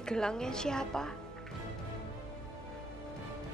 Gelangnya siapa?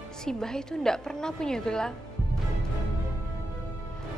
Si Mbah itu ndak pernah punya gelang.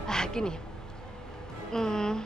Ah, gini. Hmm,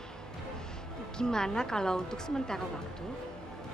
gimana kalau untuk sementara waktu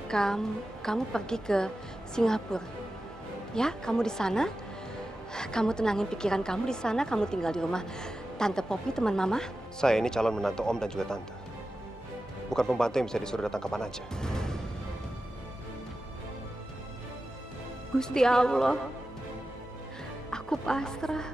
kamu kamu pergi ke Singapura? Ya, kamu di sana. Kamu tenangin pikiran kamu di sana. Kamu tinggal di rumah Tante Poppy, teman Mama. Saya ini calon menantu Om dan juga Tante. Bukan pembantu yang bisa disuruh datang kapan aja. Gusti Allah, aku pasrah.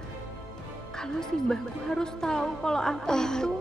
Kalau si mbahku harus tahu kalau aku itu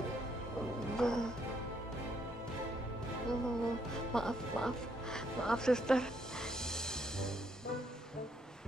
Oh, maaf, maaf, maaf, suster.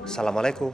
Assalamualaikum.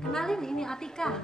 Kenalin ini Atika.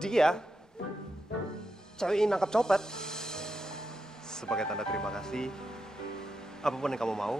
Dia, cewek ini nangkap copet. Sebagai tanda terima kasih, apa pun yang kamu mau,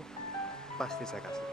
pasti saya kasih.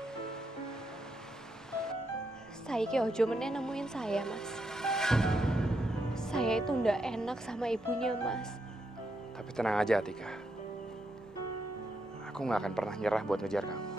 saya ki ojo meneh nemuin saya, Mas. Saya itu ndak enak sama ibunya, Mas. Tapi tenang aja, Atika. Aku nggak akan pernah nyerah buat ngejar kamu.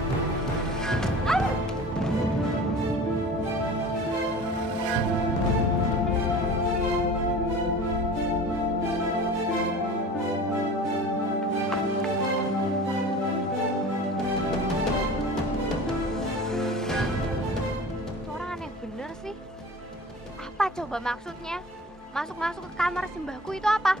Masuk-masuk ke kamar simbahku itu apa?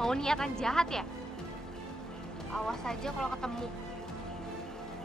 Mau niatan jahat ya? Awas aja kalau ketemu.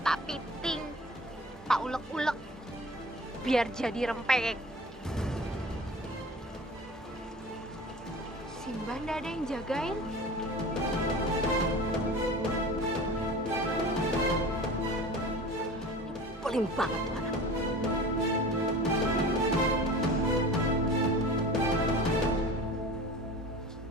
Tak piting, tak ulek-ulek. Biar jadi rempeng. Simbah ndak ada yang jagain. Paling banget tuh anak.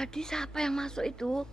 Tadi siapa yang masuk itu?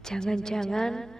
Jangan-jangan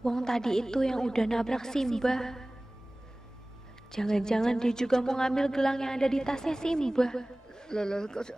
wong tadi itu yang udah nabrak Simbah. Jangan-jangan dia juga mau ngambil gelang yang ada di tasnya Simbah. Loh, loh, kok,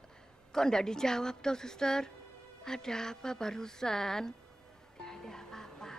kok nggak dijawab tuh, suster? Ada apa barusan? Gak ada apa-apa.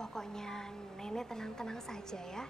Pokoknya nenek tenang-tenang saja ya.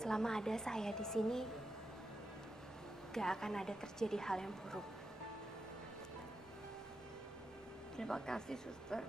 Selama ada saya di sini, gak akan ada terjadi hal yang buruk. Terima kasih, suster.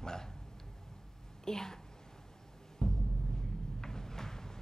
Ma, Iya,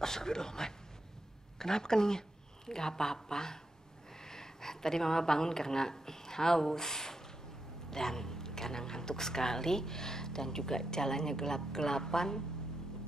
astagfirullah, Kenapa keningnya? nggak apa-apa. Tadi Mama bangun karena haus dan karena ngantuk sekali dan juga jalannya gelap-gelapan,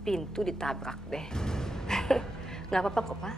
pintu ditabrak deh. Nggak apa-apa kok, Pak.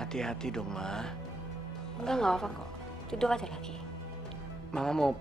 Hati-hati dong, Ma. Enggak, nggak apa-apa kok. Tidur aja lagi. Mama mau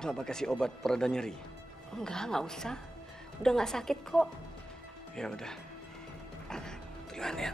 Papa kasih obat pereda nyeri. Enggak, nggak usah. Udah nggak sakit kok. Ya udah. Tuhan ya.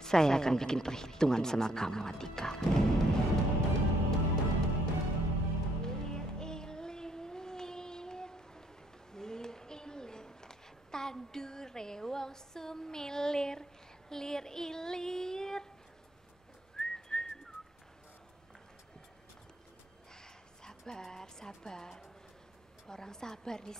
Saya akan bikin perhitungan sama kamu, Atika.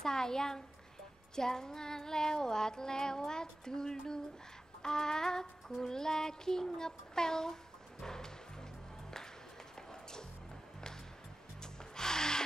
Disayang. Jangan lewat-lewat dulu. Aku lagi ngepel.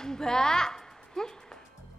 Mbak,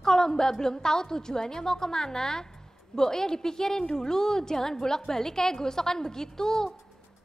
kalau Mbak belum tahu tujuannya mau ke mana, Mbok ya dipikirin dulu, jangan bolak-balik kayak gosokan begitu.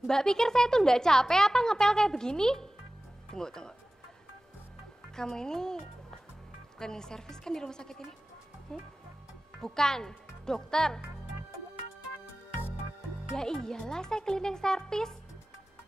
Mbak pikir saya tuh nggak capek apa ngepel kayak begini? Tunggu, tunggu. Kamu ini cleaning service kan di rumah sakit ini? Bukan, dokter. Ya iyalah saya cleaning service.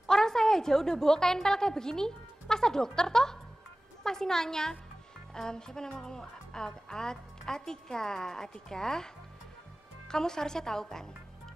Orang saya aja udah bawa kain pel kayak begini. Masa dokter toh? Masih nanya. Em, siapa nama kamu? A- A- Atika. Atika, kamu seharusnya tahu kan,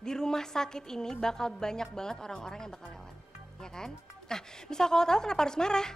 di rumah sakit ini bakal banyak banget orang-orang yang bakal lewat, ya kan? Nah, misal kalau tahu kenapa harus marah?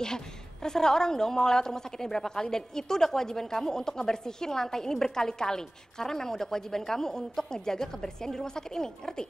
Ya, terserah orang dong mau lewat rumah sakit ini berapa kali dan itu udah kewajiban kamu untuk ngebersihin lantai ini berkali-kali. Karena memang udah kewajiban kamu untuk ngejaga kebersihan di rumah sakit ini, ngerti?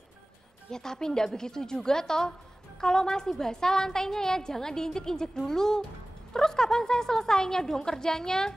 Ya tapi ndak begitu juga toh. Kalau masih basah lantainya ya jangan diinjek-injek dulu. Terus kapan saya selesainya dong kerjanya?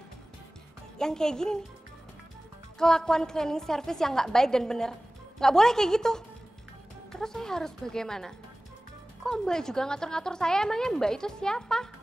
Yang kayak gini nih, kelakuan cleaning service yang nggak baik dan bener. Nggak boleh kayak gitu. Terus saya harus bagaimana? Kok Mbak juga ngatur-ngatur saya? Emangnya Mbak itu siapa?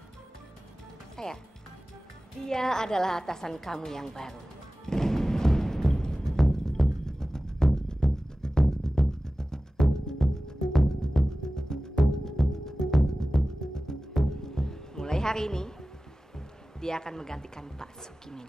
Saya, Dia adalah atasan kamu yang baru. Mulai hari ini, dia akan menggantikan Pak Sukimin.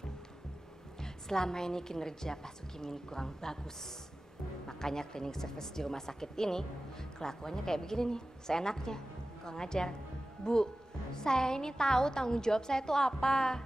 Selama ini kinerja Pak Sukimin kurang bagus. Makanya cleaning service di rumah sakit ini kelakuannya kayak begini nih, seenaknya, kurang ajar. Bu, saya ini tahu tanggung jawab saya itu apa.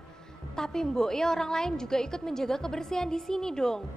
Tapi Mbok ya orang lain juga ikut menjaga kebersihan di sini dong.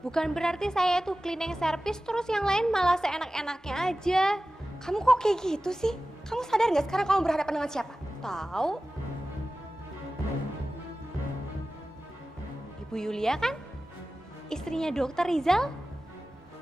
Bukan berarti saya itu cleaning service terus yang lain malah seenak-enaknya aja. Kamu kok kayak gitu sih? Kamu sadar nggak sekarang kamu berhadapan dengan siapa? Tahu? Ibu Yulia kan? Istrinya dokter Rizal?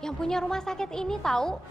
Yang punya rumah sakit ini tahu?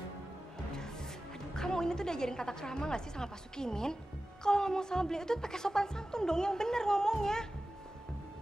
Aduh, kamu ini tuh diajarin tata krama nggak sih sama Pak Sukimin? Kalau ngomong sama beliau itu pakai sopan santun dong, yang bener ngomongnya.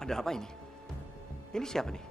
Ada apa ini? Ini siapa nih?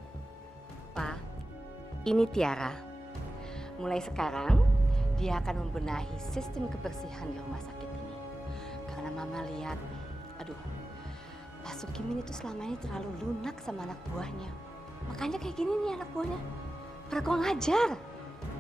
Pak, ini Tiara. Mulai sekarang, dia akan membenahi sistem kebersihan di rumah sakit ini. Karena Mama lihat, aduh, Pak Sukimin itu selama ini terlalu lunak sama anak buahnya. Makanya kayak gini nih anak buahnya. Pada kurang ajar.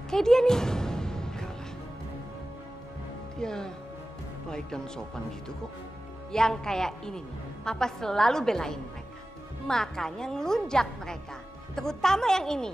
Kayak dia nih. Enggak lah. Dia baik dan sopan gitu kok. Yang kayak ini nih, Papa selalu belain mereka. Makanya ngelunjak mereka. Terutama yang ini.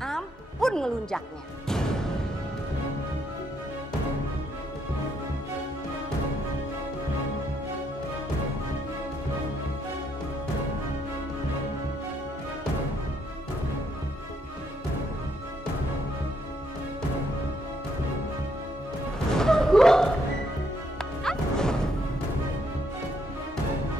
Ampun ngelunjaknya.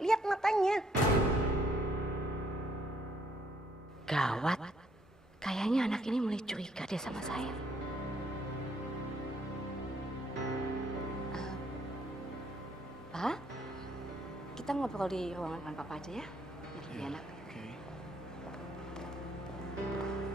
Lihat matanya. Gawat. Kayaknya anak ini mulai curiga deh sama saya. Eh, Pak, kita ngobrol di ruangan papa aja ya. Jadi lebih enak. Oke. Atika,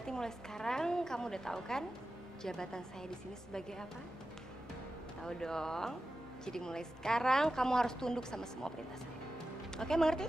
berarti mulai sekarang kamu udah tahu kan jabatan saya di sini sebagai apa? Tahu dong. Jadi mulai sekarang kamu harus tunduk sama semua perintah saya. Oke, mengerti?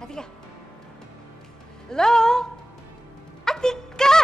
Atika. Halo? Atika!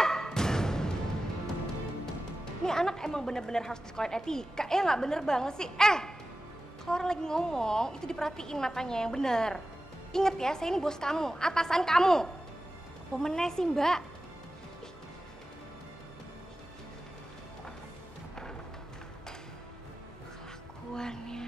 Ini anak emang bener-bener harus disekolahin etika. Ya nggak bener banget sih. Eh, kalau orang lagi ngomong, itu diperhatiin matanya yang bener. Ingat ya, saya ini bos kamu, atasan kamu. Pemenang sih mbak. Kelakuannya.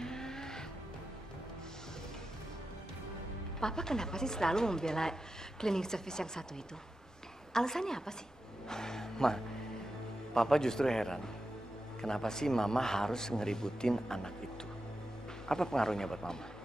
Papa kenapa sih selalu membela cleaning service yang satu itu? Alasannya apa sih? Ma, Papa justru heran. Kenapa sih Mama harus ngeributin anak itu? Apa pengaruhnya buat Mama?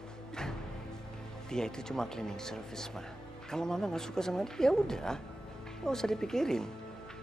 Dia itu cuma cleaning service, Ma. Kalau Mama nggak suka sama dia, ya udah. Nggak usah dipikirin.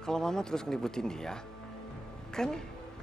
Kalau Mama terus ngeributin dia, kan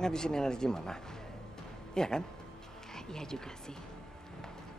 ngabisin energi Mama. Iya kan? Iya juga sih.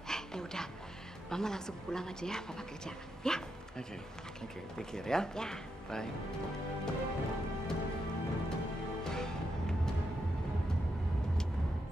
Eh, ya udah, Mama langsung pulang aja ya, Papa kerja. Ya? Oke, oke, pikir ya. Ya. Bye.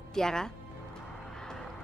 Tiara,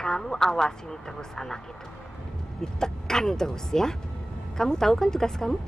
kamu awasin terus anak itu. Ditekan terus ya. Kamu tahu kan tugas kamu?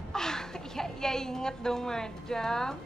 Iya, iya inget dong, madam.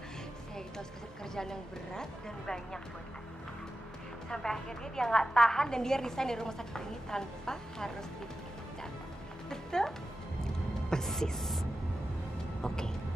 Saya itu harus kasih kerjaan yang berat dan banyak buat Atika. Sampai akhirnya dia nggak tahan dan dia resign dari rumah sakit ini tanpa harus dipecat. Betul? Persis. Oke. Yes,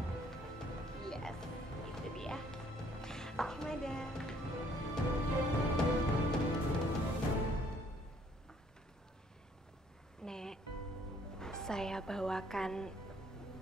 bawakan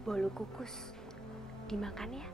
bolu kukus. Dimakan ya?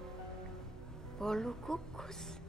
Bolu kukus.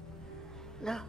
Loh,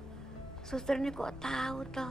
suster ini kok tahu toh?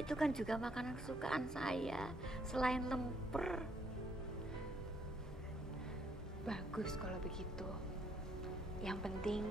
Itu kan juga makanan kesukaan saya. Selain lemper. Bagus kalau begitu. Yang penting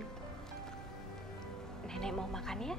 nenek mau makan ya?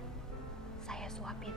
Saya suapin.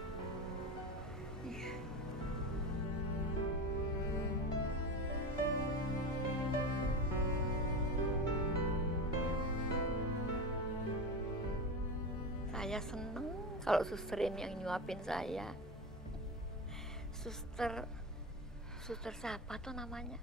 Kalau suster ini yang nyuapin saya. Suster, suster siapa tuh namanya?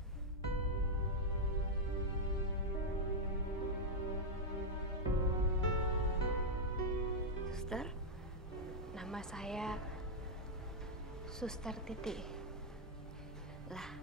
Suster, Nama saya Suster Titi. lah,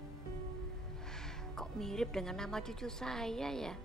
kok mirip dengan nama cucu saya ya?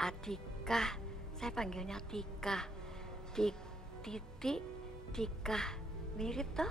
Atika, saya panggilnya Tika. Tik, Titi, Tika, mirip toh?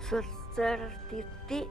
Suster Titi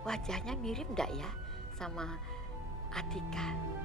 wajahnya mirip enggak ya sama Atika?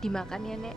Dimakan ya, Nek.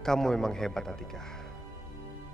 Kamu memang hebat, Atika.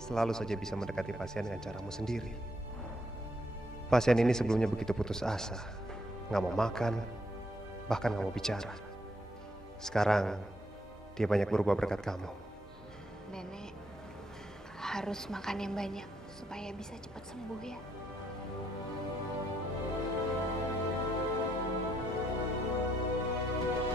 Selalu saja bisa mendekati pasien dengan caramu sendiri. Pasien ini sebelumnya begitu putus asa, nggak mau makan, bahkan nggak mau bicara. Sekarang, dia banyak berubah berkat kamu. Nenek harus makan yang banyak supaya bisa cepat sembuh ya.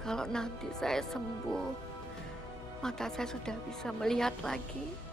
Kalau nanti saya sembuh, mata saya sudah bisa melihat lagi.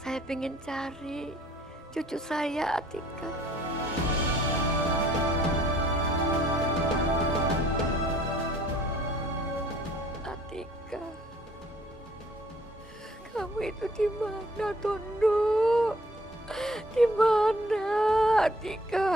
Saya ingin cari cucu saya, Atika. Atika, kamu itu di mana, Tondo? Di mana, Atika?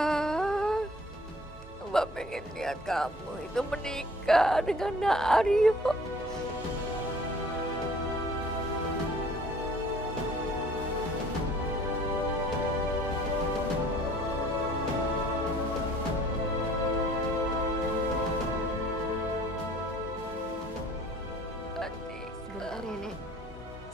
Mbak pengen lihat kamu itu menikah dengan Nak Aryo.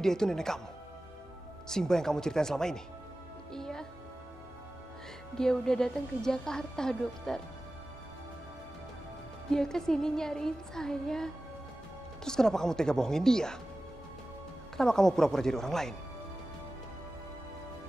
Dia itu nenek kamu? Simba yang kamu ceritain selama ini? Iya. Dia udah datang ke Jakarta, dokter. Dia ke sini nyariin saya. Terus kenapa kamu tega bohongin dia? Kenapa kamu pura-pura jadi orang lain?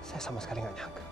Saya sama sekali nggak nyangka.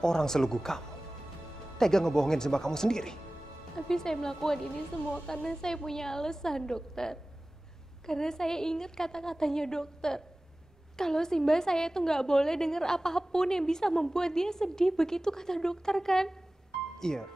Orang selugu kamu tega ngebohongin Simba kamu sendiri. Tapi saya melakukan ini semua karena saya punya alasan, dokter. Karena saya ingat kata-katanya dokter. Kalau Simba saya itu nggak boleh dengar apa pun yang bisa membuat dia sedih, begitu kata dokter kan? Iya.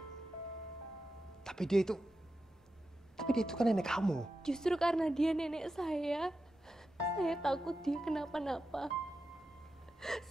Tapi dia itu... Tapi dia itu kan nenek kamu. Justru karena dia nenek saya, saya takut dia kenapa-napa.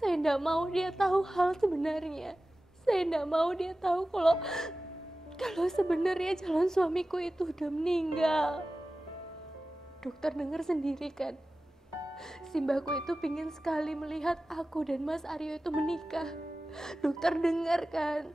Saya nggak mau dia tahu hal sebenarnya. Saya nggak mau dia tahu kalau kalau sebenarnya calon suamiku itu udah meninggal. Dokter dengar sendiri kan. Simbaku itu pingin sekali melihat aku dan Mas Aryo itu menikah. Dokter dengar kan.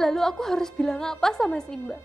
Lalu aku harus bilang apa sama Simba?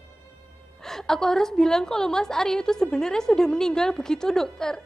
Aku harus bilang kalau Mas Aryo itu sebenarnya sudah meninggal begitu dokter.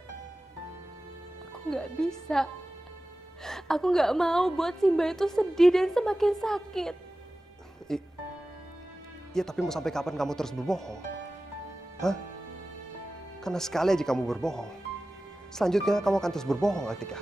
Aku nggak bisa. Aku nggak mau buat Simba itu sedih dan semakin sakit. Iya, tapi mau sampai kapan kamu terus berbohong? Hah? Karena sekali aja kamu berbohong. Selanjutnya kamu akan terus berbohong, Atika.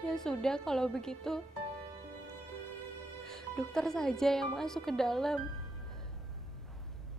Ya sudah kalau begitu. Dokter saja yang masuk ke dalam.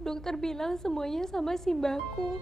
Dokter bilang semuanya sama Simbaku.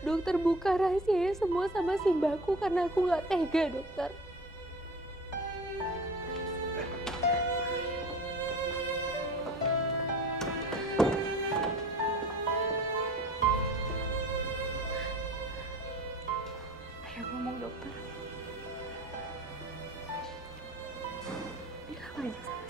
Dokter buka rahasianya semua sama Simbaku karena aku nggak tega, dokter.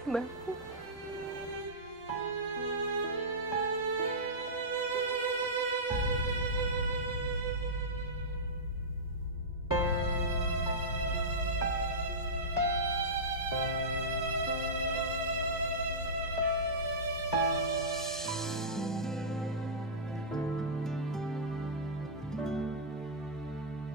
Aja sama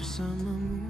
Samamú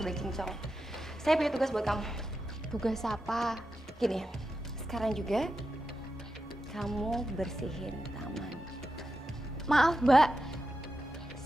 Ya, banyak cincong. Saya punya tugas buat kamu. Tugas apa? Gini, sekarang juga kamu bersihin taman. Maaf, Mbak.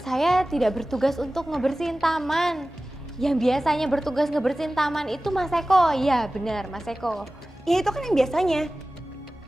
Saya tidak bertugas untuk ngebersihin taman. Yang biasanya bertugas ngebersihin taman itu Mas Eko. Iya, benar, Mas Eko. Ya itu kan yang biasanya.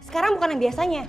Sekarang bukan yang biasanya.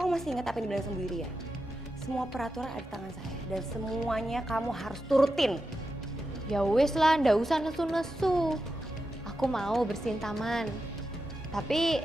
Kamu masih ingat apa yang dibilang sama Bu ya? Semua peraturan ada di tangan saya dan semuanya kamu harus turutin. Ya wes lah, ndak usah nesu-nesu. Aku mau bersihin taman. Tapi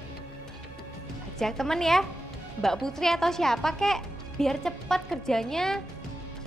ajak temen ya, Mbak Putri atau siapa kek, biar cepat kerjanya.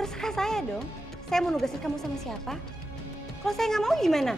Terserah saya dong. Saya mau nugasin kamu sama siapa? Kalau saya nggak mau gimana?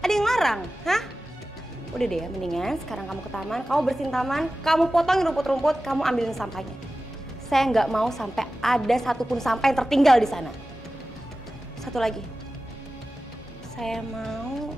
Ada yang larang, hah? Udah deh mendingan sekarang kamu ke taman, kamu bersihin taman, kamu potongin rumput-rumput, kamu ambilin sampahnya. Saya nggak mau sampai ada satupun sampah yang tertinggal di sana. Satu lagi, saya mau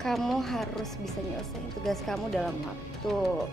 kamu harus bisa nyelesain tugas kamu dalam waktu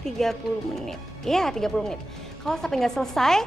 30 menit. Iya, 30 menit. Kalau sampai nggak selesai,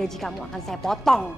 gaji kamu akan saya potong.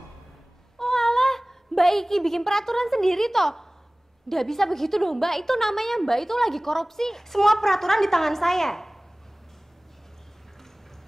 Oh alah, Mbak Iki bikin peraturan sendiri toh. Nggak bisa begitu dong Mbak, itu namanya Mbak itu lagi korupsi. Semua peraturan di tangan saya.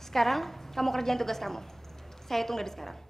Sekarang kamu kerjain tugas kamu. Saya hitung dari sekarang.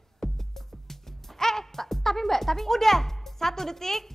Ta- tapi Mbak, tapi... Udah, satu detik,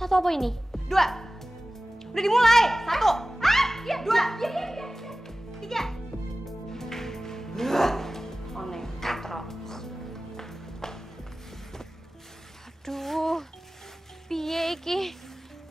Satu apa ini? dua. Udah dimulai. Satu. dua. Tiga. Oh nekat, Ro. Aduh, piye iki?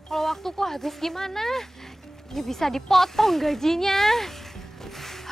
Kalau waktuku habis gimana? Ini bisa dipotong gajinya.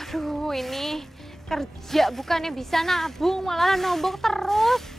Aduh, ini kerja bukannya bisa nabung, malah nombok terus.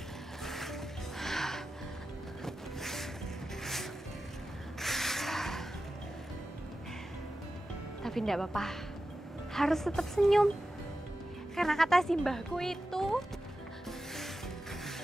Tapi enggak apa-apa, harus tetap senyum. Karena kata si mbahku itu,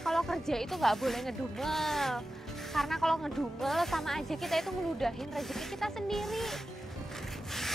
kalau kerja itu nggak boleh ngedumel. Karena kalau ngedumel sama aja kita itu ngeludahin rezeki kita sendiri.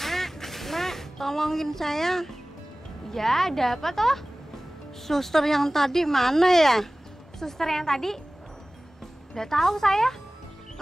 Mak, mak, tolongin saya. Ya, ada apa toh? Suster yang tadi mana ya? Suster yang tadi? Nggak tahu saya.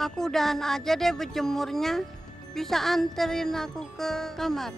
Aku udahan aja deh berjemurnya. Bisa anterin aku ke kamar.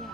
Ya,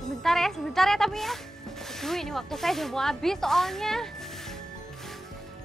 sebentar ya, sebentar ya tapi ya. Aduh, ini waktu saya udah mau habis soalnya.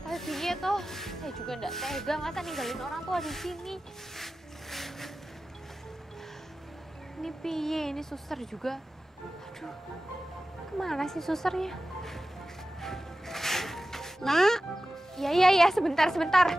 Tapi piye tuh, saya juga nggak tega masa ninggalin orang tua di sini. Ini piye, ini suster juga. Aduh, ke mana sih susternya? Nak, Iya, iya, iya, sebentar, sebentar.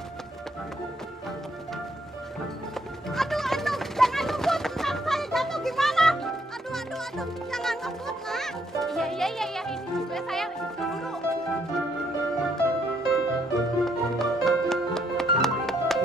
Jatuh gimana? Aduh, aduh, aduh, jangan ngebut, nak. Iya, iya, iya, iya, ini juga saya buru.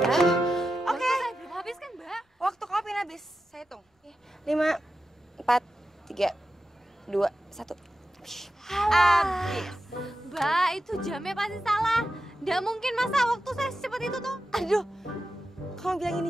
Ya. Oke. Saya belum habis kan, Mbak? Waktu kopi habis, saya hitung. Lima, empat, tiga, dua, satu. Habis. Mbak, itu jamnya pasti salah. Nggak mungkin masa waktu saya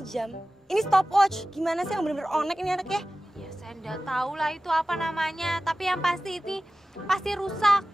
ini jam. Ini stopwatch. Gimana sih yang bener-bener onek ini anaknya? Ya saya nggak tahu lah itu apa namanya. Tapi yang pasti ini pasti rusak.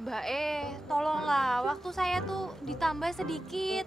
Mbak eh, tolonglah. Waktu saya tuh ditambah sedikit.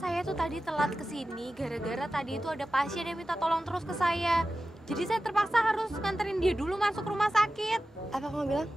Saya tuh tadi telat ke sini gara-gara tadi itu ada pasien yang minta tolong terus ke saya. Jadi saya terpaksa harus nganterin dia dulu masuk rumah sakit. Apa kamu bilang?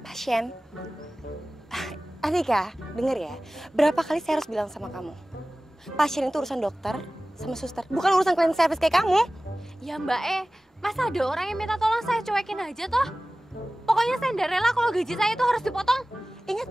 Pasien. Atika, denger ya. Berapa kali saya harus bilang sama kamu? Pasien itu urusan dokter sama suster. Bukan urusan cleaning service kayak kamu. Ya Mbak eh, masa ada orang yang minta tolong saya cuekin aja toh? Pokoknya saya nggak rela kalau gaji saya itu harus dipotong. Ingat,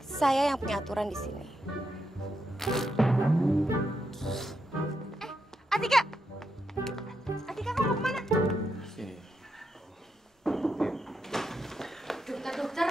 saya yang punya aturan di sini. Eh, Atika! Atika, kamu mau ke mana? Sini. Dokter, dokter,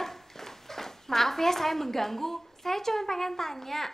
maaf ya saya mengganggu. Saya cuma pengen tanya,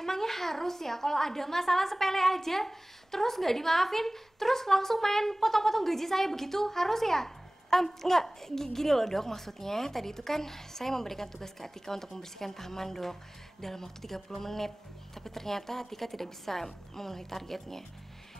emangnya harus ya kalau ada masalah sepele aja, terus nggak dimaafin, terus langsung main potong-potong gaji saya begitu, harus ya? Em, enggak, gi- gini loh dok, maksudnya tadi itu kan saya memberikan tugas ke Atika untuk membersihkan taman dok dalam waktu 30 menit. Tapi ternyata Atika tidak bisa memenuhi targetnya.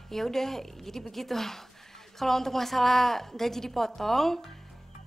Ya udah, jadi begitu. Kalau untuk masalah gaji dipotong,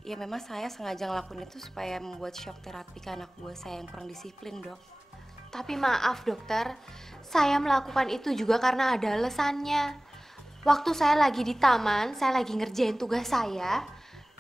ya memang saya sengaja ngelakuin itu supaya membuat shock terapi ke anak buah saya yang kurang disiplin dok. Tapi maaf dokter, saya melakukan itu juga karena ada alasannya. Waktu saya lagi di taman, saya lagi ngerjain tugas saya,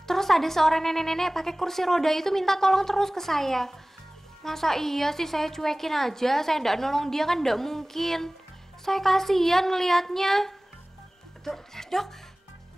terus ada seorang nenek-nenek pakai kursi roda itu minta tolong terus ke saya. Masa iya sih saya cuekin aja, saya ndak nolong dia kan ndak mungkin. Saya kasihan ngelihatnya. Dok, dok,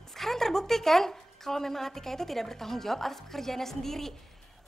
sekarang terbukti kan kalau memang Atika itu tidak bertanggung jawab atas pekerjaannya sendiri.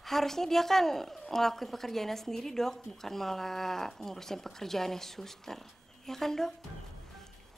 Harusnya dia kan ngelakuin pekerjaannya sendiri, dok, bukan malah ngurusin pekerjaannya suster. Ya kan, dok?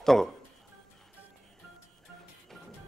Tunggu.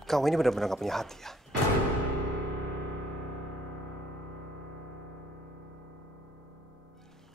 Kamu ini benar-benar gak punya hati ya?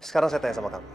Sekarang saya tanya sama kamu.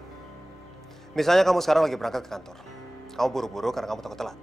Misalnya kamu sekarang lagi berangkat ke kantor. Kamu buru-buru karena kamu takut telat.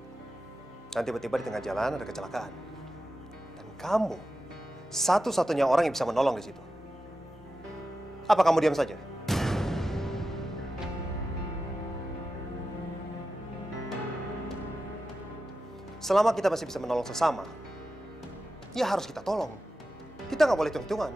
Dan tiba-tiba di tengah jalan ada kecelakaan. Dan kamu satu-satunya orang yang bisa menolong di situ. Apa kamu diam saja? Selama kita masih bisa menolong sesama, ya harus kita tolong. Kita nggak boleh hitung-hitungan.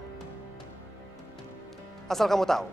Asal kamu tahu,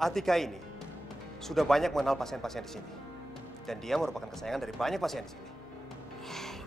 Atika ini sudah banyak mengenal pasien-pasien di sini. Dan dia merupakan kesayangan dari banyak pasien di sini.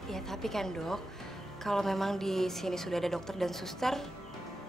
Ya tapi kan dok, kalau memang di sini sudah ada dokter dan suster,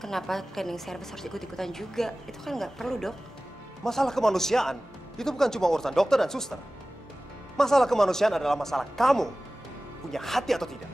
kenapa cleaning service harus ikut-ikutan juga? Itu kan nggak perlu dok. Masalah kemanusiaan itu bukan cuma urusan dokter dan suster. Masalah kemanusiaan adalah masalah kamu punya hati atau tidak.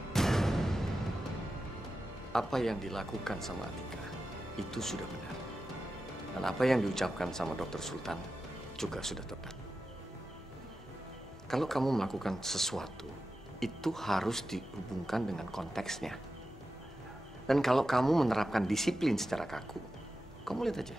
Apa yang dilakukan sama Atika itu sudah benar. Dan apa yang diucapkan sama Dokter Sultan juga sudah tepat. Kalau kamu melakukan sesuatu, itu harus dihubungkan dengan konteksnya. Dan kalau kamu menerapkan disiplin secara kaku, kamu lihat aja.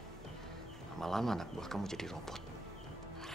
Lama-lama anak buah kamu jadi robot.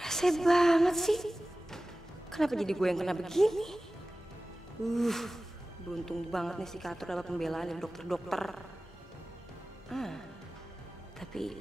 Rese banget sih. Kenapa jadi gue yang kena begini? Uh, beruntung banget nih si Katur dapat pembelaan dari dokter-dokter. Ah, tapi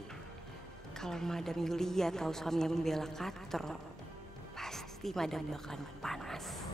kalau Madam Yulia tahu suaminya membela Katro, pasti Madam bakalan panas.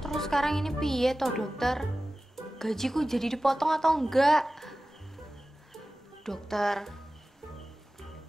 Terus sekarang ini piye toh dokter? Gajiku jadi dipotong atau enggak? Dokter,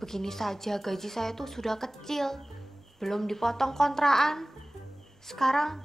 begini saja gaji saya tuh sudah kecil. Belum dipotong kontraan. Sekarang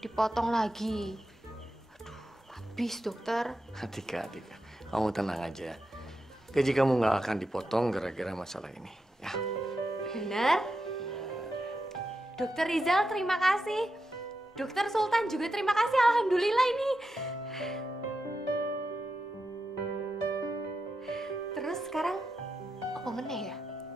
dipotong lagi. Aduh, habis dokter. Atika, Atika, kamu tenang aja. Gaji kamu nggak akan dipotong gara-gara masalah ini. Ya, Bener? Dokter Rizal terima kasih. Dokter Sultan juga terima kasih. Alhamdulillah ini.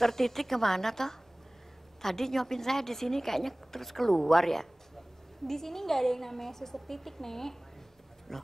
Suster Titik ke mana toh? Tadi nyuapin saya di sini kayaknya terus keluar ya. Di sini nggak ada yang namanya suster titik, Nek. Loh,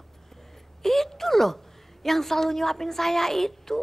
itu loh yang selalu nyuapin saya itu.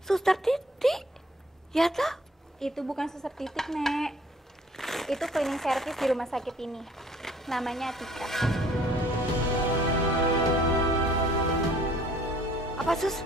Suster Titik. Ya toh? Itu bukan suster titik, Nek. Itu cleaning service di rumah sakit ini. Namanya Atika. Apa sus?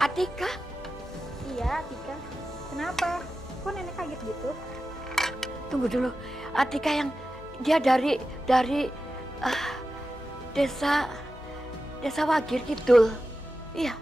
Atika? Iya, Atika. Kenapa? Kok nenek kaget gitu? Tunggu dulu. Atika yang dia dari dari ah, desa desa Wagir Kidul. Iya.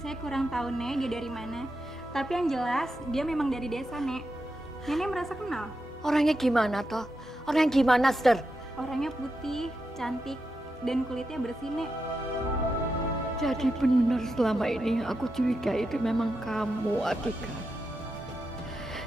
Saya kurang tahu, Nek, dia dari mana. Tapi yang jelas, dia memang dari desa, Nek. Nenek merasa kenal. Orangnya gimana toh? Orang gimana, Ster? Orangnya putih, cantik, dan kulitnya bersih, Nek. Jadi benar selama ini aku curiga itu memang kamu, Atika.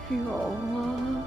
Ya Allah.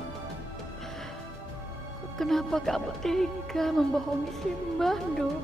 Kenapa kamu tega membohongi Simbah, dong?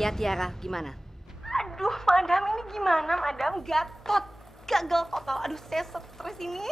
Ya Tiara, gimana? Aduh, madam ini gimana, madam? Gatot, gagal total. Aduh, saya stres ini.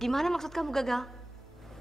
Gimana maksud kamu gagal?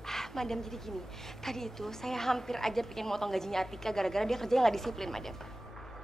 Ah, madam jadi gini, tadi itu saya hampir aja pengen motong gajinya Atika gara-gara dia kerjanya nggak disiplin, madam.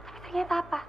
Tapi ternyata apa?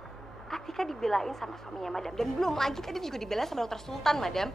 Atika dibelain sama suaminya, madam. Dan belum lagi tadi juga dibelain sama dokter Sultan, madam.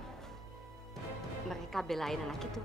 Mereka belain anak itu.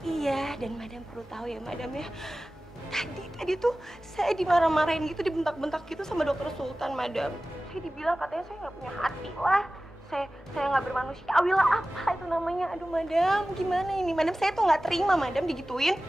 Iya, dan madam perlu tahu ya, madam ya. Tadi, tadi tuh saya dimarah-marahin gitu, dibentak-bentak gitu sama dokter Sultan, madam. Saya dibilang katanya saya nggak punya hati lah. Saya saya nggak bermanusiawi lah apa itu namanya. Aduh, madam, gimana ini? Madam, saya tuh nggak terima, madam, digituin.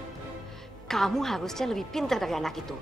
Kamu harusnya lebih pintar dari anak itu.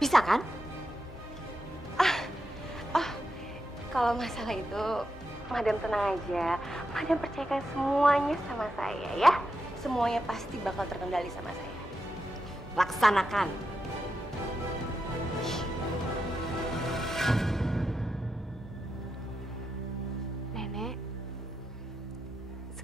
Bisa kan? Kalau masalah itu, madam tenang aja. Madam percayakan semuanya sama saya ya. semuanya pasti bakal terkendali sama saya. Laksanakan.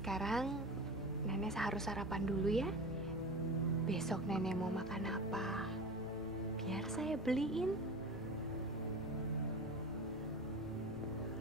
Sekarang nenek harus sarapan dulu ya. Besok nenek mau makan apa? Biar saya beliin.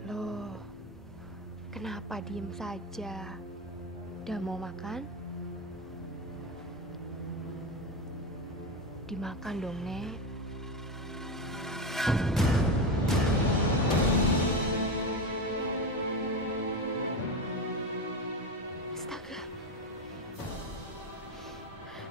Loh, kenapa diem saja? Udah mau makan? Dimakan dong, Nek.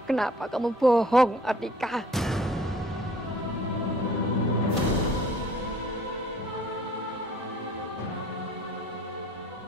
Kenapa kamu bohong, Atika?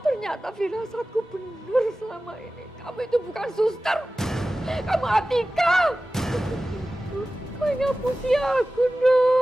Ternyata firasatku benar selama ini. Kamu itu bukan suster. Kamu Atika. Kau ngapusi aku, Nuk.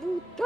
Matanya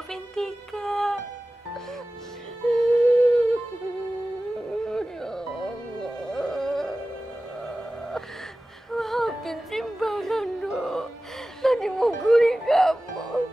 Maafin Tika. Ya Allah. Maafin simbaran, Dok. Tadi mukuli kamu.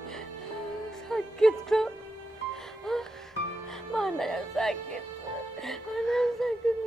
Sakit, Dok. Mana yang sakit? Mana yang sakit?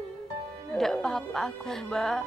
Tidak apa-apa kok, Mbak.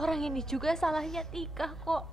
Orang ini juga salahnya Tika kok.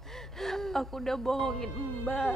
Aku udah bohongin Mbak.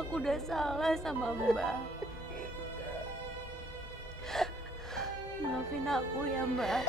Aku udah salah sama Mbak. Maafin aku ya, Mbak.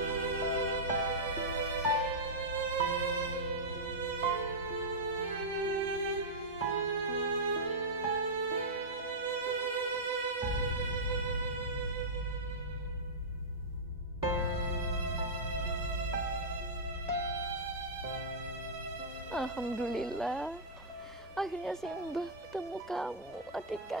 Kamu, Atika.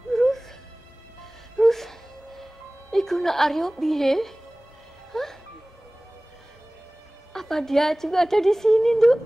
Terus, terus, iku nak Aryo? Hah? Apa dia juga ada di sini, Nduk?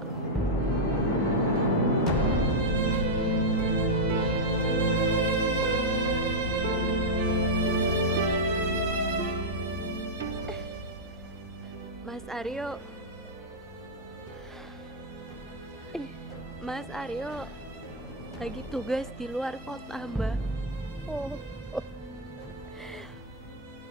Mas Aryo. Mas Aryo lagi tugas di luar kota, Mbak. Oh.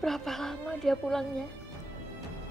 Berapa lama dia pulangnya?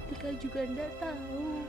Tika juga nggak tahu.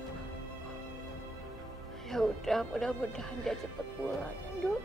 Ya udah, mudah-mudahan dia cepat pulang, Nduk.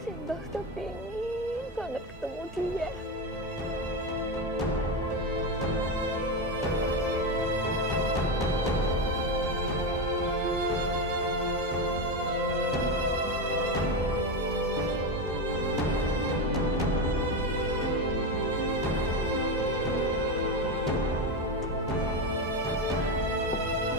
Simbah sudah pengen banget ketemu dia.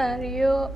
Mas Aryo.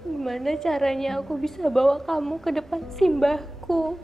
Gimana caranya aku bisa bawa kamu ke depan simbahku?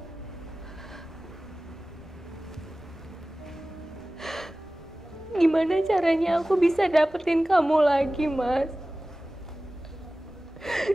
Gimana caranya aku bisa dapetin kamu lagi, Mas?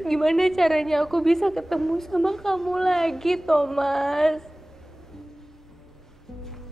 Gimana caranya aku bisa ketemu sama kamu lagi, Thomas?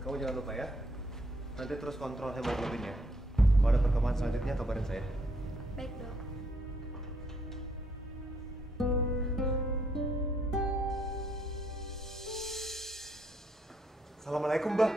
Kamu jangan lupa ya. Nanti terus kontrol hemoglobinnya. Kalau ada perkembangan selanjutnya kabarin saya. Baik, dok. Assalamualaikum, Mbah.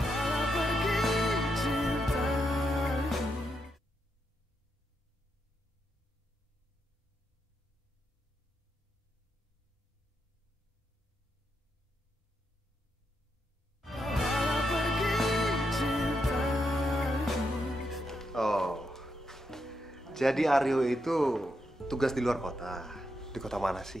Jadi Aryo itu tugas di luar kota. Di kota mana sih?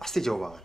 Pasti jauh banget.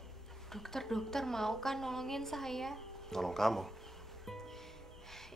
Dokter, dokter mau kan nolongin saya? Tolong kamu.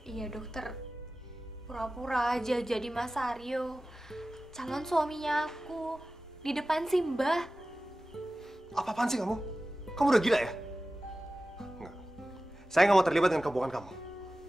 Iya dokter, pura-pura aja jadi Mas Aryo. Calon suaminya aku. Di depan Simbah. Apa-apaan sih kamu? Kamu udah gila ya? Enggak. Saya nggak mau terlibat dengan kebohongan kamu.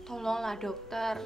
Tolonglah dokter.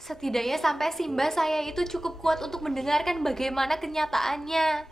Setidaknya sampai Simba saya itu cukup kuat untuk mendengarkan bagaimana kenyataannya.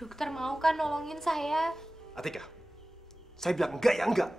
Dokter mau kan nolongin saya? Atika, saya bilang enggak ya enggak.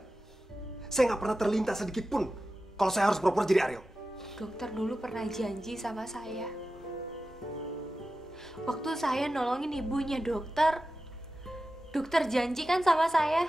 Saya nggak pernah terlintas sedikit pun kalau saya harus pura-pura jadi Aryo. Dokter dulu pernah janji sama saya. Waktu saya nolongin ibunya dokter, dokter janji kan sama saya.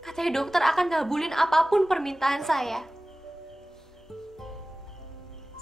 Katanya dokter akan ngabulin apa pun permintaan saya.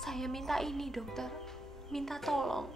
Saya minta ini dokter, minta tolong.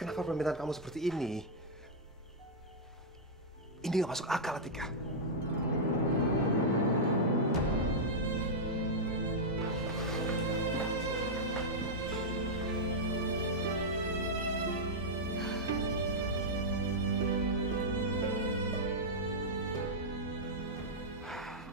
Kenapa permintaan kamu seperti ini? Ini nggak masuk akal, Atika.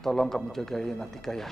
Tolong kamu jagain Atika ya.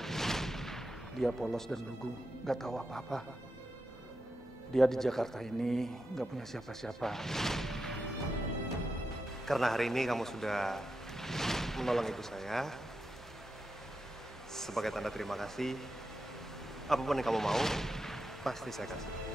Dia polos dan lugu, nggak tahu apa-apa. Dia di Jakarta ini nggak punya siapa-siapa. Karena hari ini kamu sudah menolong ibu saya, sebagai tanda terima kasih, apa pun yang kamu mau, pasti saya kasih.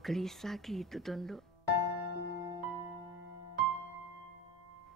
Gelisah gitu tuh, Nduk?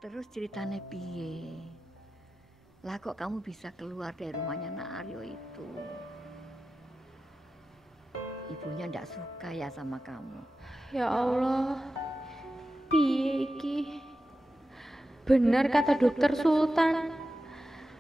Terus ceritanya piye? Lah kok kamu bisa keluar dari rumahnya Nak Aryo itu? Ibunya ndak suka ya sama kamu. Ya Allah, piye iki? Benar kata dokter Sultan.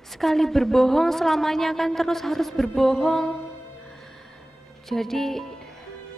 Sekali berbohong selamanya akan terus harus berbohong. Jadi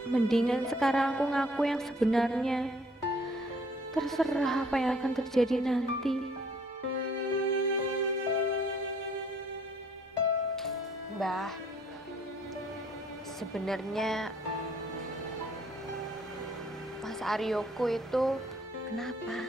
mendingan sekarang aku ngaku yang sebenarnya. Terserah apa yang akan terjadi nanti. Mbah, sebenarnya Mas Aryoko itu Kenapa?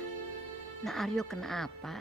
Nak Aryo kenapa?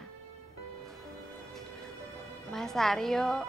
Mas Aryo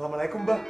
Assalamualaikum, Mbak.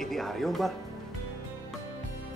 Ini Aryo, Mbak.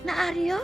Nak Aryo?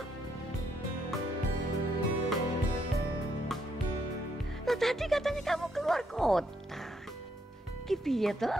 Loh, tadi katanya kamu keluar kota. Ki piye toh?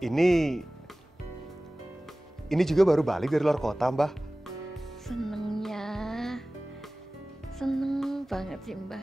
Ini ini juga baru balik dari luar kota, Mbah. Sih, Mbah.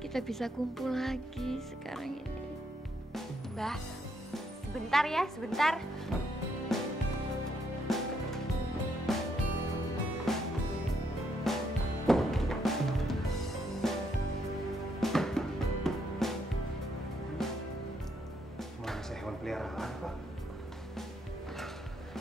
Kita bisa kumpul lagi sekarang ini. Mbah, sebentar ya, sebentar.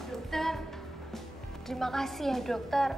Dokter, terima kasih ya dokter.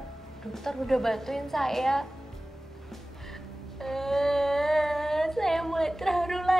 Dokter udah bantuin saya.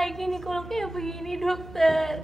Lagi nih kalau kayak begini dokter.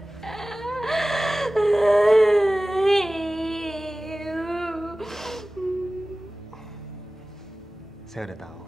Saya udah tahu.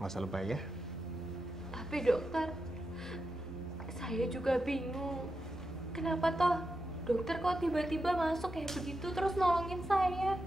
Nggak usah lebay ya. Tapi dokter, saya juga bingung. Kenapa toh dokter kok tiba-tiba masuk kayak begitu terus nolongin saya?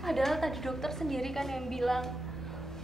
Padahal tadi dokter sendiri kan yang bilang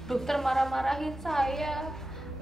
dokter marah-marahin saya.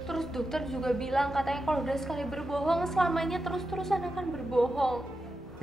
Terus dokter juga bilang katanya kalau udah sekali berbohong selamanya terus-terusan akan berbohong.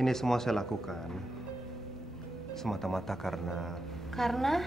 Ini semua saya lakukan semata-mata karena Karena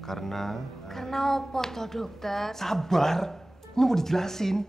karena karena apa toh dokter? sabar. Ini mau dijelasin.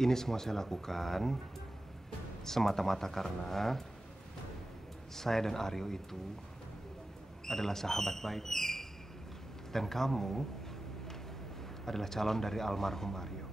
Ini semua saya lakukan semata-mata karena saya dan Aryo itu adalah sahabat baik. Dan kamu adalah calon dari almarhum Aryo.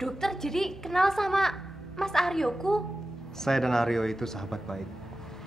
Dokter jadi kenal sama Mas Aryoku? Saya dan Aryo itu sahabat baik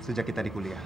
sejak kita di kuliah.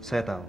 Saya tahu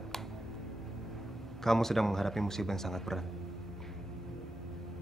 kamu sedang menghadapi musibah yang sangat berat.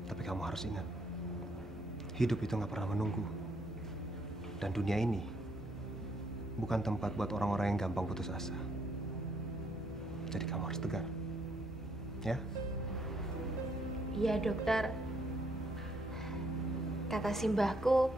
Tapi kamu harus ingat, hidup itu nggak pernah menunggu. Dan dunia ini bukan tempat buat orang-orang yang gampang putus asa. Jadi kamu harus tegar. Ya? Iya dokter. Kata simbahku,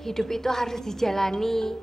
hidup itu harus dijalani,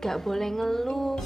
gak boleh ngeluh.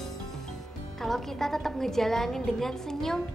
Kalau kita tetap ngejalanin dengan senyum,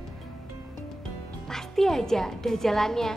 pasti aja ada jalannya.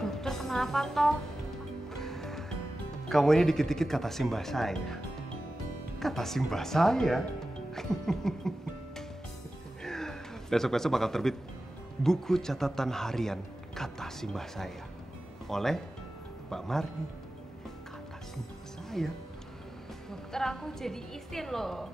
Dokter kenapa toh? Kamu ini dikit-dikit kata simbah saya. Kata simbah saya. Besok-besok bakal terbit buku catatan harian kata simbah saya oleh Pak Marni. Kata simbah saya. Dokter aku jadi isin loh.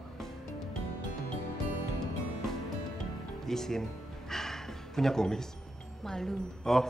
Izin. Punya kumis? Malu. Oh.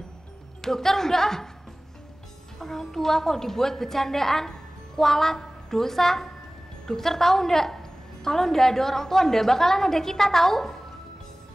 Dokter udah ah. Orang tua kok dibuat bercandaan, kualat, dosa. Dokter tahu ndak? Kalau ndak ada orang tua, ndak bakalan ada kita tahu.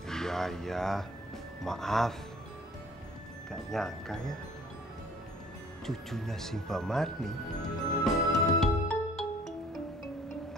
Iya, iya. Maaf. Gak nyangka ya. Cucunya Simba Marni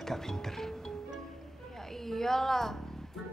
agak pinter. Ya iyalah.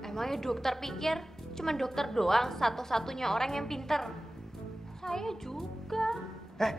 Emangnya dokter pikir cuma dokter doang satu-satunya orang yang pinter. Saya juga. Eh.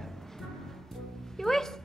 Yowis.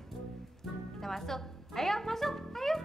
Kita masuk. Ayo masuk, ayo.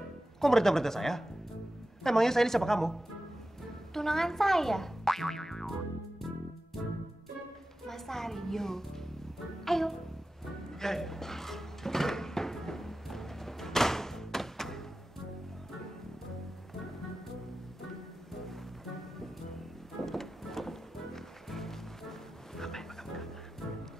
Kok merintah-merintah saya? Emangnya saya ini siapa kamu? Tunangan saya. Mas Aryo. Ayo.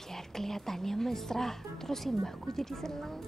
Biar kelihatannya mesra, terus si mbakku jadi seneng.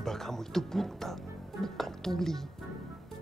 Mbak kamu itu buta, bukan tuli.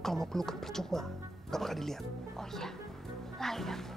Kalau mau pelukan percuma, gak bakal dilihat. Oh iya, lali aku.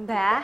Mbah.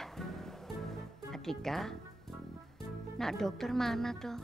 Atika. Nak dokter mana tuh?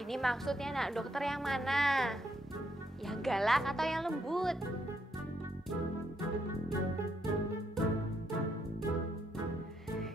Ini maksudnya nak dokter yang mana? Yang galak atau yang lembut?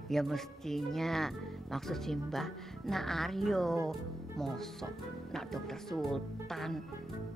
Ya mestinya maksud Simbah nak Aryo mosok nak dokter Sultan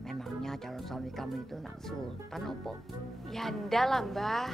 memangnya calon suami kamu itu nak Sultan opo Ya ndak lah mbah.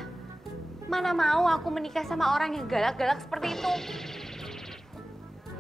Mana mau aku menikah sama orang yang galak-galak seperti itu?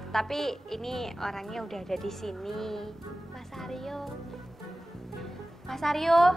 Tapi ini orangnya udah ada di sini. Mas Aryo. Mas Aryo.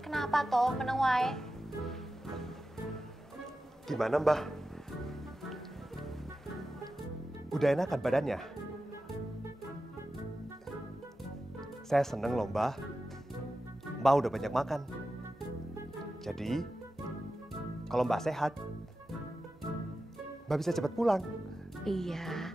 Kenapa toh menewai? Gimana mbah? Udah enakan badannya? Saya seneng loh mbah. Mbah udah banyak makan. Jadi, kalau mbak sehat, mbak bisa cepat pulang. Iya,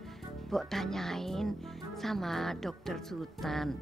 Bok tanyain sama dokter Sultan.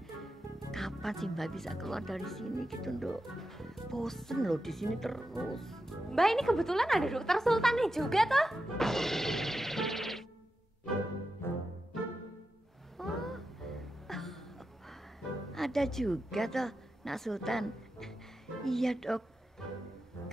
kapan sih Mbak bisa keluar dari sini gitu, Nduk? Bosen loh di sini terus. Mbak ini kebetulan ada dokter Sultannya juga toh. Ada juga toh, Nak Sultan. Iya, Dok.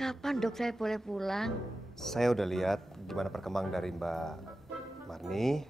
Kapan, Dok, saya boleh pulang? Saya udah lihat gimana perkembangan dari Mbak Marni.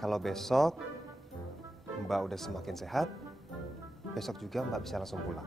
Kalau besok Mbak udah semakin sehat, besok juga Mbak bisa langsung pulang.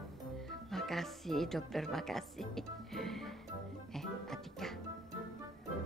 Makasih, dokter, makasih. Eh, Atika,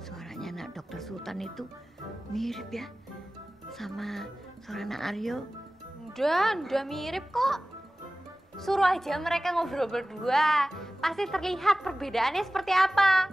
suaranya nak dokter Sultan itu mirip ya sama suara nak Aryo. Udah, udah mirip kok. Suruh aja mereka ngobrol berdua. Pasti terlihat perbedaannya seperti apa.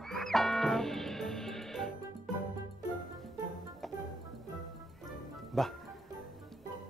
Mbah,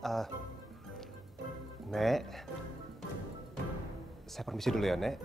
eh, Nek, saya permisi dulu ya, Nek.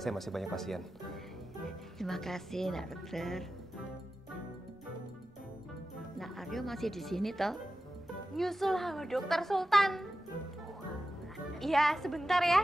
Saya masih banyak pasien. Terima kasih, nak dokter. Nak Aryo masih di sini toh? Nyusul sama dokter Sultan. Iya, sebentar ya.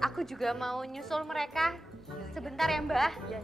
Aku juga mau nyusul mereka. Sebentar ya, Mbah. Iya,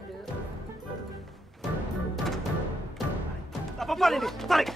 Apa-apa ini? Tarik!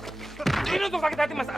Ini untuk sakit hati Mas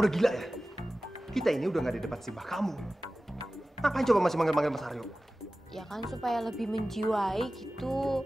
Kamu udah gila ya? Kita ini udah nggak di depan simbah kamu. Ngapain coba masih manggil-manggil Mas Aryo? Ya kan supaya lebih menjiwai gitu.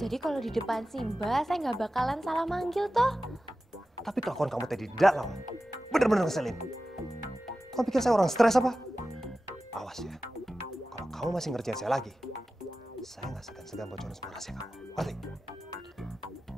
Jadi kalau di depan Simba saya nggak bakalan salah manggil toh. Tapi kelakuan kamu tadi di dalam bener-bener ngeselin. Kamu pikir saya orang stres apa? Awas ya, kalau kamu masih ngerjain saya lagi, saya nggak segan-segan bocorin semua rahasia kamu. Ngerti?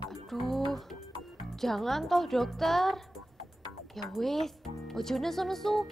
Aduh, jangan toh dokter. Ya wis, ojo nesu-nesu.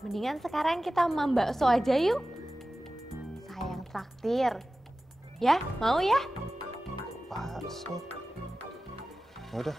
Mendingan sekarang kita mambakso aja yuk. Sayang traktir. Ya, mau ya? Bakso. Ya udah.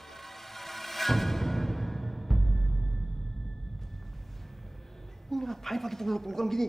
Ini ngapain pakai peluk-pelukan gini?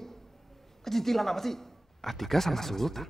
Kecintilan apa sih? Atika sama Sultan?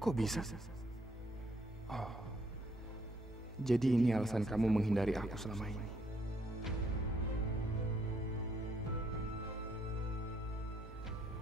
Kok bisa? Oh, jadi ini alasan kamu menghindari aku selama ini.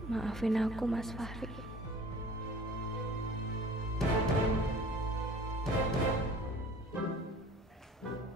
Maafin aku Mas Fahri.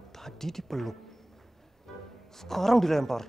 Tadi dipeluk. Sekarang dilempar.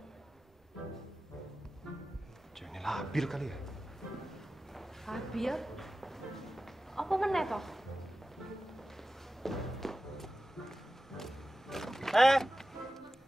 Jangan labil kali ya. Labil? Apa meneh toh? Eh,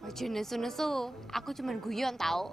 Ojo nesu-nesu, aku cuman guyon tau.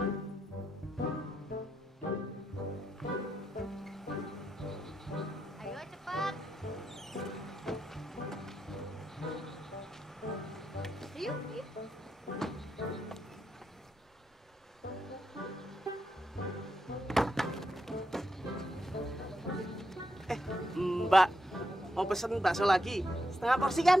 Mau pesen bakso lagi? Setengah porsi kan?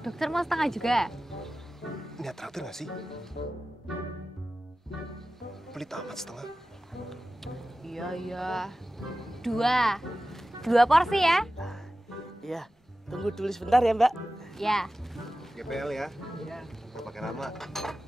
Dokter mau setengah juga? Niat traktir nggak sih? Pelit amat setengah. Iya, iya. Dua. Dua porsi ya? Iya, tunggu dulu sebentar ya Mbak. Ya. GPL ya. Nggak pakai nama.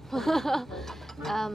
Em,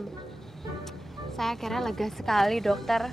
saya kira lega sekali dokter.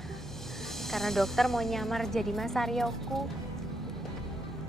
Karena dokter mau nyamar jadi Mas Aryoku.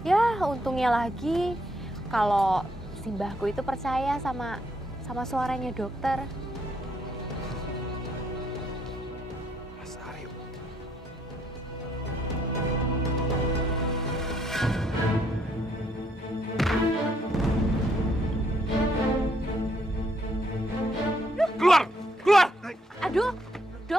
Ya, untungnya lagi kalau simbahku itu percaya sama sama suaranya dokter.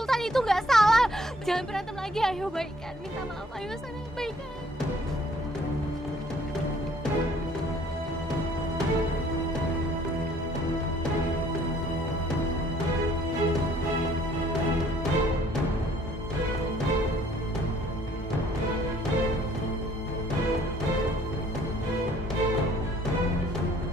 Sultan. Itu nggak salah. Jangan berantem lagi, ayo baikan. Minta maaf, ayo sana baikan.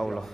Ya Allah,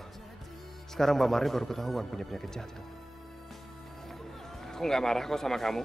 sekarang Mbak Mari baru ketahuan punya penyakit jantung. Aku nggak marah kok sama kamu.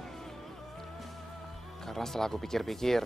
Karena setelah aku pikir-pikir,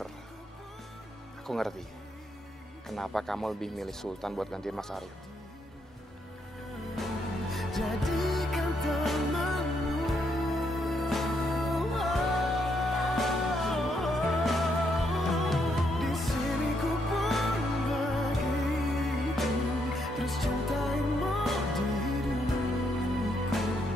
aku ngerti kenapa kamu lebih milih Sultan buat gantiin Mas Arif. Jadi